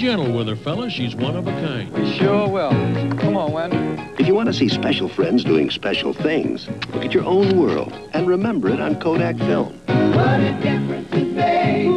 Gentle with her, fellas. She's one of a kind. We sure will. Come on, Wen. If you want to see special friends doing special things, look at your own world and remember it on Kodak film. What a difference it makes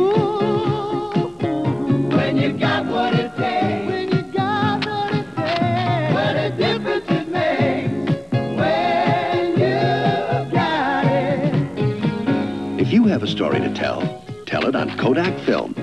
when you got what it takes. When you got what it takes. What a difference it makes when you got it. If you have a story to tell, tell it on Kodak film.